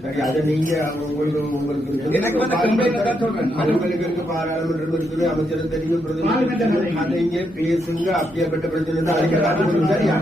சரி அதை நீங்க உங்களுக்கு உங்களுக்கு. உங்களுக்கு பாராளுமன்றம் இருக்குது அமைச்சர் தெரியும். அதை இங்கே பேசுங்க அப்படியேப்பட்ட பிரச்சனை தான் அதுக்கு காரணம் சரியா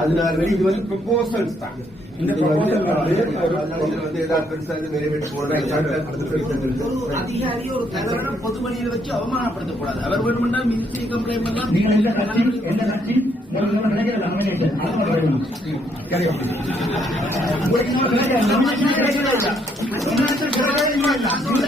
அதனால இது வந்து ப்ரொபோசல்ஸ் தான். இந்த இது வந்து proposal வந்து இது வந்து ஏதாவது பெருசா இது நிறைவேற்றி ஒரு பொது வழியில் வச்சு அவமானப்படுத்தக்கூடாது. அவர் வேணுமென்றா மினிஸ்ட்ரி கம்ப்ளைண்ட் எல்லாம் நீங்க எந்த கட்சி எந்த கட்சி உங்களுக்கு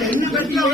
ಎಣ್ಣೆ ಕಟ್ಟಿಗೆ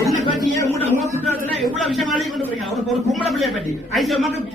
ಎಣ್ಣೆ ಕಟ್ಟಿಗೆ ಮೂಟ ಮೂವತ್ತು எவ்வளவு விஷயம் எழுதி கொண்டு போறீங்க. ஒரு ஒரு பொம்பளை பிள்ளைய பற்றி. ஐசிய மட்டும்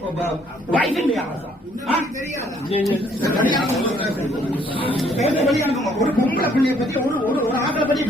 வைஃப் இல்லையா ஒரு பொம்பளை பிள்ளைய பத்தி ஒரு ஒரு ஒரு ஆம்பளை பத்தி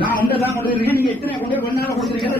நான் ஒன்றை தான் கொண்டு நீங்க எத்தனை கொண்டு போய் கொண்டாட கொடுத்துருக்கீங்க.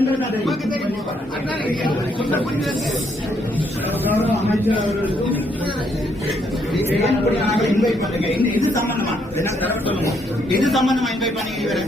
இப்படியாக இன்வைட் பண்ணுங்க. இது சம்பந்தமா? என்ன சொல்லுங்க இது சம்பந்தமா? இன்வைட் பண்ணீங்க இவரை.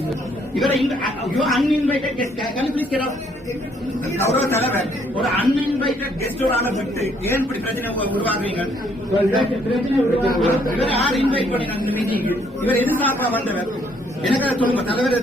இவரை இங்க you uninvited guest can please get கௌரவ தலைவர். ஒரு அன்இன்வைட்டட் கெஸ்டோட ஆளை விட்டு ஏன் இப்படி பிரச்சனை உருவாக்குறீங்க? இவரை யார் இன்வைட் பண்ணினாங்க இந்த மீட்டிங்கு இவர் எது சாப்பிட வந்தவர்? எனக்கு அதை சொல்லுங்க தலைவர்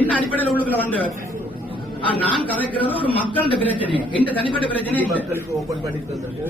என்ன அடிப்படையில் உள்ளுக்குள்ள வந்தவர்? நான் கதைக்கிறது ஒரு மக்களோட பிரச்சனை. எந்த தனிப்பட்ட பிரச்சனை? மக்களுக்கு ஓபன் பண்ணி தந்தது.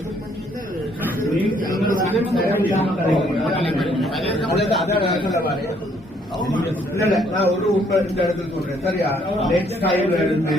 இல்ல, நான் ஒரு இந்த இடத்துல சொல்றேன் சரியா? நெக்ஸ்ட் டைம்ல இருந்து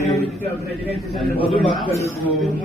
பொதுமக்களுக்கும்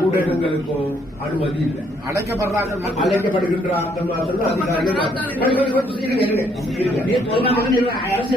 ஊடகங்களுக்கோ அனுமதி இல்லை. அழைக்கப்படுறாங்க அழைக்கப்படுகின்ற அந்த மாதிரி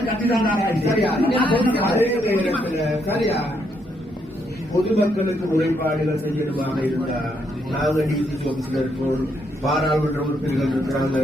அதிகாரிகள் சரியா? அதே நேரத்துல சரியா? பொதுமக்களுக்கு முறைப்பாடுகள் செய்யணுமாக இருந்தா நாங்கள் டிசிசி ஆபீஸ்ல இருக்கோம் பாராளுமன்ற உறுப்பினர்கள் இருக்கிறாங்க.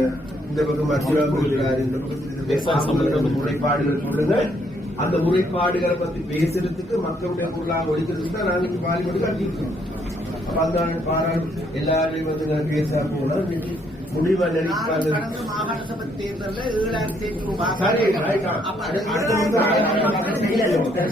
இந்த பக்கம் அச்சுராம் இருக்கிறார் இந்த பக்கம் முறைப்பாடுகள் சொல்லுங்க. அந்த முறைப்பாடுகளை பத்தி பேசுறதுக்கு மக்களுடைய பொருளாக ஒழிக்கிறதுக்கு தான் இப்ப பாலிமன்ற கட்டிருக்கோம் அப்ப அந்த பாராளுமன்ற எல்லாரையும் வந்து நான் பேச போனா முடிவு நான் நினைப்பாங்க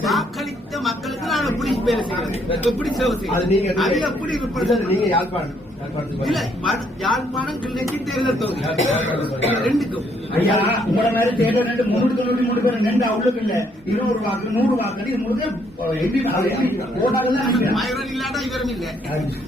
வாக்களித்த மக்களுக்கு நான் எப்படி சேவை நீங்க அது எப்படி நீங்க யாழ்ப்பாணம். இல்ல யாழ்ப்பாணம் கிளிநொச்சி தேர்தல் தொகுதி? ரெண்டுக்கும். ஐயா உங்கள மாதிரி தேர்தல் ரெண்டு முன்னூத்தி தொண்ணூத்தி மூணு பேர் ரெண்டு அவ்வளவு இல்ல. இருநூறு வாக்கு நூறு வாக்கு இது முழுக்க எப்படி ஓட்டாக தான் மயூரன் இல்லாட்டா இவரும் இல்ல.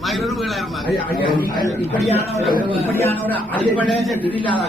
மயூரனும் ஏழாயிரம் வாக்கு. ஐயா, ஐயா, ஐயா, இப்படியான ஒரு இல்லாத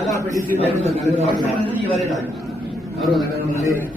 பெரிய விஷயம்.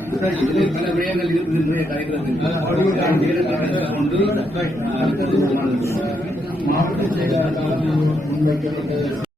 பல விடயங்கள் கொண்டு மாவட்ட செயலாளர் முன்வைக்கப்பட்ட